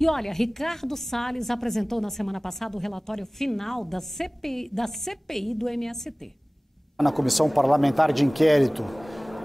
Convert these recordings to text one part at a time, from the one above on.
E olha, Ricardo Salles apresentou na semana passada o relatório final da CPI, da CPI do MST. Na comissão parlamentar de inquérito,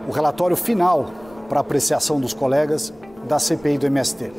o relatório final para apreciação dos colegas da CPI do MST.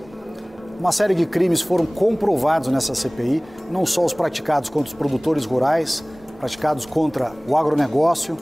Uma série de crimes foram comprovados nessa CPI, não só os praticados contra os produtores rurais, praticados contra o agronegócio,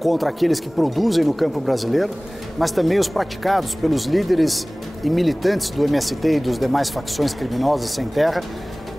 contra aqueles que produzem no campo brasileiro, mas também os praticados pelos líderes e militantes do MST e dos demais facções criminosas sem terra,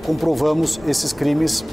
comprovamos esses crimes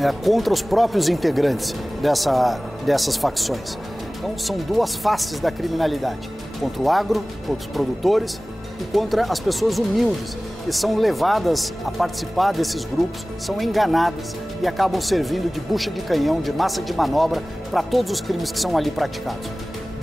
é, contra os próprios integrantes dessa, dessas facções. Então, são duas faces da criminalidade: contra o agro, contra os produtores e contra as pessoas humildes, que são levadas a participar desses grupos, são enganadas e acabam servindo de bucha de canhão, de massa de manobra para todos os crimes que são ali praticados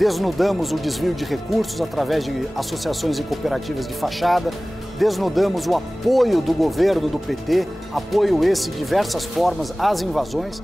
desnudamos o desvio de recursos através de associações e cooperativas de fachada, desnudamos o apoio do governo do PT, apoio esse de diversas formas às invasões,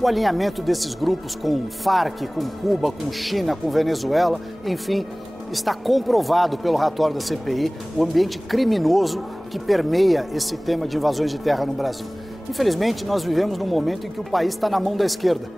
o alinhamento desses grupos com Farc, com Cuba, com China, com Venezuela, enfim, está comprovado pelo relatório da CPI o ambiente criminoso que permeia esse tema de invasões de terra no Brasil. Infelizmente, nós vivemos num momento em que o país está na mão da esquerda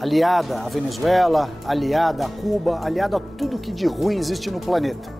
aliada à Venezuela, aliada a Cuba, aliada a tudo que de ruim existe no planeta.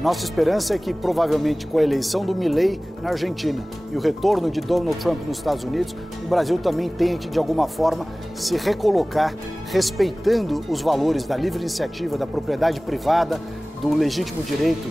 Nossa esperança é que, provavelmente, com a eleição do Milley na Argentina e o retorno de Donald Trump nos Estados Unidos, o Brasil também tenha que, de alguma forma, se recolocar, respeitando os valores da livre iniciativa, da propriedade privada, do legítimo direito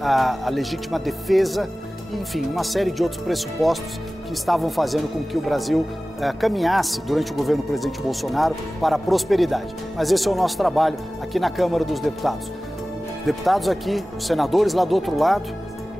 à, à legítima defesa, enfim, uma série de outros pressupostos que estavam fazendo com que o Brasil eh, caminhasse durante o governo do presidente Bolsonaro para a prosperidade. Mas esse é o nosso trabalho aqui na Câmara dos Deputados. Deputados aqui, os senadores lá do outro lado,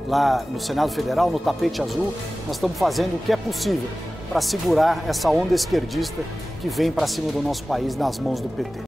lá no Senado Federal, no tapete azul, nós estamos fazendo o que é possível para segurar essa onda esquerdista que vem para cima do nosso país nas mãos do PT.